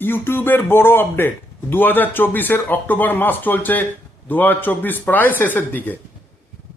ইউটিউবের বড় আপডেট। দু হাজার চব্বিশের অক্টোবর মাস চলছে। দু হাজার চব্বিশ প্রায় শেষের দিকে।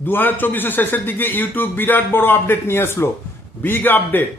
দু হাজার চব্বিশের শেষের দিকে ইউটিউব বিরাট বড় আপডেট নিয়ে আসলো। Big update.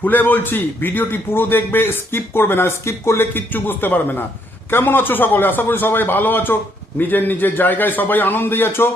খুলে বলছি, ভিডিওটি পুরো দেখবে, স্কিপ করবে না। স্কিপ করলে কিচ্ছু বুঝতে পারবে না। কেমন আছো সকলে? আশা করি সবাই ভালো আছো। নিজের নিজের জায়গায় সবাই আনন্দেই আছো,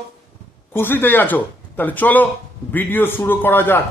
খুশিতেই আছো। তাহলে চলো, ভিডিও শুরু করা যাক।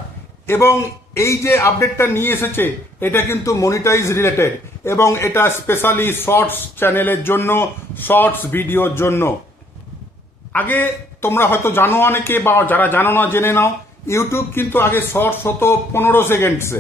এবং এই যে আপডেটটা নিয়ে এসেছে, এটা কিন্তু মনিটাইজ রিলেটেড এবং এটা স্পেশালি শর্টস চ্যানেলের জন্য শর্টস ভিডিওর জন্য। আগে তোমরা হয়তো জানো অনেকে বা যারা জানো না, জেনে নাও ইউটিউব কিন্তু আগে শর্টস হতো পনেরো সেকেন্ডসে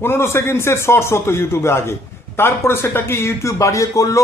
পনেরো সেকেন্ডসের শর্টস হতো ইউটিউবে আগে। তারপরে সেটাকে ইউটিউব বাড়িয়ে করল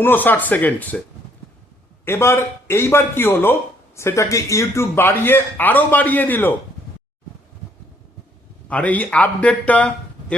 উনষাট সেকেন্ডসে এবার, এইবার কি হলো? সেটাকে ইউটিউব বাড়িয়ে আরও বাড়িয়ে দিল। আর এই আপডেটটা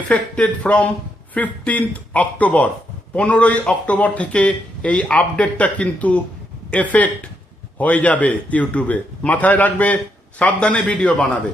এফেক্টেড ফ্রম ফিফটিন্থ অক্টোবর পনেরোই অক্টোবর থেকে এই আপডেটটা কিন্তু এফেক্ট হয়ে যাবে ইউটিউবে। মাথায় রাখবে, সাবধানে ভিডিও বানাবে।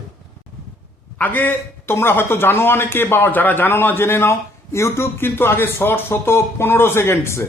আগে তোমরা হয়তো জানো অনেকে বা যারা জানো না, জেনে নাও, ইউটিউব কিন্তু আগে শর্টস হতো পনেরো সেকেন্ডসে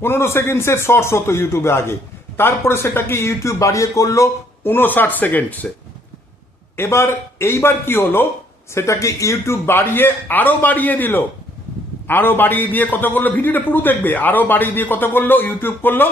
পনেরো সেকেন্ডসের শর্টস হতো ইউটিউবে আগে। তারপরে সেটাকে ইউটিউব বাড়িয়ে করল উনষাট সেকেন্ডসে এবার, এইবার কি হলো? সেটাকে ইউটিউব বাড়িয়ে, আরও বাড়িয়ে দিল। আরও বাড়িয়ে দিয়ে কত করল? ভিডিওটা পুরো দেখবে। আরও বাড়িয়ে দিয়ে কত করল? ইউটিউব করল।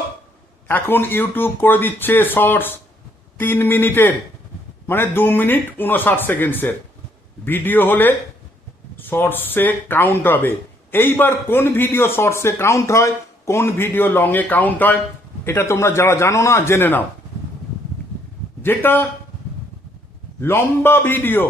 এখন ইউটিউব করে দিচ্ছে শর্টস তিন মিনিটের মানে দু মিনিট উনষাট সেকেন্ডসের। ভিডিও হলে শর্টসে কাউন্ট হবে। এইবার কোন ভিডিও শর্টসে কাউন্ট হয়? কোন ভিডিও লং এ কাউন্ট হয়? এটা তোমরা যারা জানো না, জেনে নাও। যেটা লম্বা ভিডিও,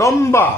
লম্বা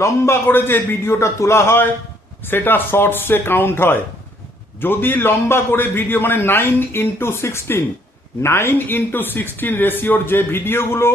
লম্বা করে যে ভিডিওটা তোলা হয়, সেটা শর্টসে কাউন্ট হয়। যদি লম্বা করে ভিডিও মানে nine into sixteen nine into sixteen রেশিওর যে ভিডিওগুলো,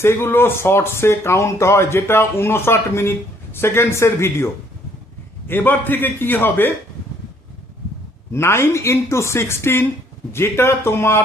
সেগুলো শর্টসে কাউন্ট হয়, যেটা উনষাট মিনিট সেকেন্ডসের ভিডিও। এবার থেকে কি হবে? নাইন ইন্টু সিক্সটিন যেটা তোমার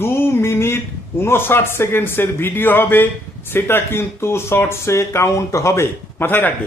দু মিনিট উনষাট সেকেন্ডসের ভিডিও হবে সেটা কিন্তু শর্টসে কাউন্ট হবে, মাথায় রাখবে।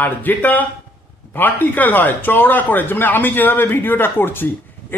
আর যেটা ভার্টিক্যাল হয়, চওড়া করে মানে আমি যেভাবে ভিডিওটা করছি,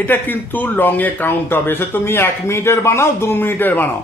এটা কিন্তু লং এ কাউন্ট হবে। সে তুমি এক মিনিটের বানাও, দু মিনিটের বানাও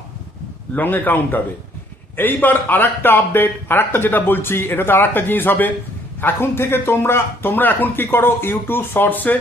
লং এ কাউন্ট হবে। এইবার আর একটা আপডেট আর একটা যেটা বলছি, এটাতে আর একটা জিনিস হবে। এখন থেকে তোমরা তোমরা এখন কি করো ইউটিউব শর্টসে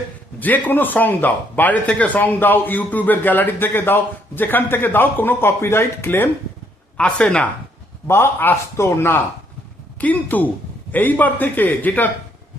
যে কোনো সং দাও। বাইরে থেকে সং দাও ইউটিউবের গ্যালারি থেকে দাও, যেখান থেকে দাও কোনো কপিরাইট ক্লেম আসে না বা আসতো না। কিন্তু এইবার থেকে যেটা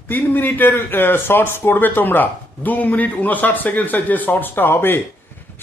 তিন মিনিটের শর্টস করবে তোমরা, দু মিনিট উনষাট সেকেন্ডসের যে শর্টসটা হবে,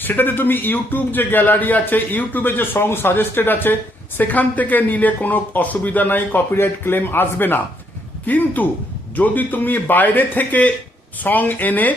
সেটাতে তুমি ইউটিউব যে গ্যালারি আছে, ইউটিউবে যে সং সাজেস্টেড আছে, সেখান থেকে নিলে কোনো অসুবিধা নাই কপিরাইট ক্লেম আসবে না। কিন্তু যদি তুমি বাইরে থেকে সং এনে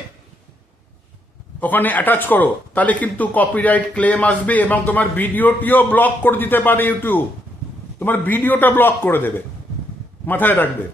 ওখানে অ্যাটাচ করো। তাহলে কিন্তু কপিরাইট ক্লেম আসবে এবং তোমার ভিডিওটিও ব্লক করে দিতে পারে ইউটিউব তোমার ভিডিওটা ব্লক করে দেবে। মাথায় রাখবে।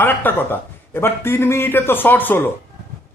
আর একটা কথা, এবার তিন মিনিটে তো শর্টস হলো।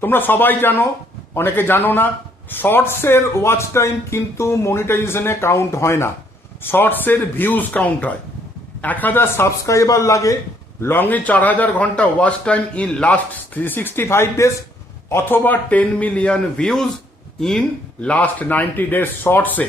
তোমরা সবাই জানো, অনেকে জানো না শর্টসের ওয়াচ টাইম কিন্তু মনিটাইজেশনে কাউন্ট হয় না। শর্টসের ভিউজ কাউন্ট হয়। এক হাজার সাবস্ক্রাইবার লাগে লংয়ে চার হাজার ঘণ্টা watch time in last three sixty five days অথবা ten million views in last ninety days শর্টসে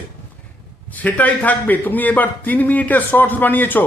সেটাই থাকবে। তুমি এবার তিন মিনিটের শর্টস বানিয়েছো।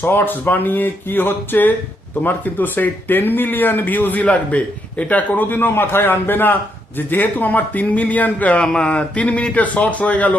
শর্টস বানিয়ে কি হচ্ছে? তোমার কিন্তু সেই টেন মিলিয়ন ভিউজই লাগবে। এটা কোনোদিনও মাথায় আনবে না যে যেহেতু আমার তিন মিলিয়ন তিন মিনিটের শর্টস হয়ে গেল,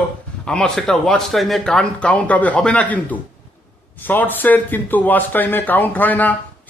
আমার সেটা ওয়াচ টাইমে কাউন্ট হবে হবে না কিন্তু। শর্টসের কিন্তু ওয়াচ টাইমে কাউন্ট হয় না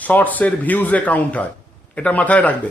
শর্টসের ভিউজে কাউন্ট হয়। এটা মাথায় রাখবে।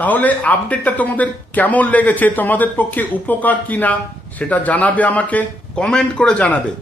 তাহলে আপডেটটা তোমাদের কেমন লেগেছে? তোমাদের পক্ষে উপকার কি না সেটা জানাবে আমাকে কমেন্ট করে জানাবে।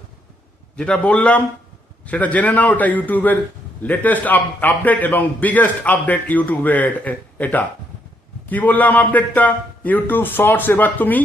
যেটা বললাম, সেটা জেনে নাও, এটা ইউটিউবের লেটেস্ট আপডেট এবং বিগেস্ট আপডেট ইউটিউবে এটা। কি বললাম আপডেটটা ইউটিউব শর্টস এবার তুমি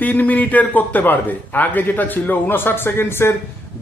তিন মিনিটের করতে পারবে। আগে যেটা ছিল উনষাট সেকেন্ডসের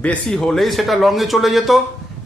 বেশি হলেই সেটা লংয়ে চলে যেত।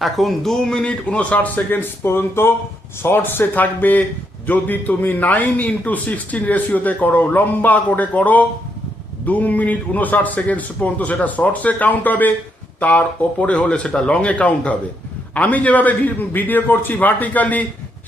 এখন দু মিনিট উনষাট সেকেন্ডস পর্যন্ত শর্টসে থাকবে। যদি তুমি নাইন ইন্টু সিক্সটিন রেশিওতে করো, লম্বা করে করো, দু মিনিট উনষাট সেকেন্ডস পর্যন্ত সেটা শর্টসে কাউন্ট হবে, তার ওপরে হলে সেটা লংয়ে কাউন্ট হবে। আমি যেভাবে ভিডিও করছি ভার্টিক্যালি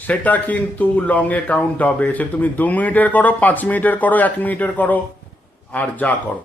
সেটা কিন্তু লং এ কাউন্ট হবে। সে তুমি দু মিনিটের করো, পাঁচ মিনিটের করো, এক মিনিটের করো, আর যা করো।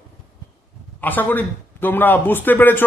আশা করি তোমরা বুঝতে পেরেছ।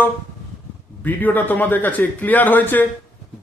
ভিডিওটা তোমাদের কাছে ক্লিয়ার হয়েছে।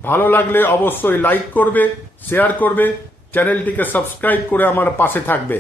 ভালো লাগলে অবশ্যই লাইক করবে শেয়ার করবে। চ্যানেলটিকে সাবস্ক্রাইব করে আমার পাশে থাকবে।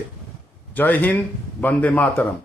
জয় হিন্দ বন্দে মাতরম।